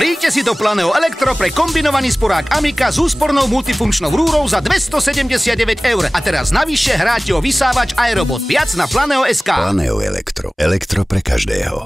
Príďte si do Planeo Elektro pre kombinovaný sporák Amika s úspornou multifunkčnou rúrou za 279 eur. A teraz navyše hráte o vysávač Aerobot. Viac na Planeo.sk. Planeo Elektro. Elektro pre každého.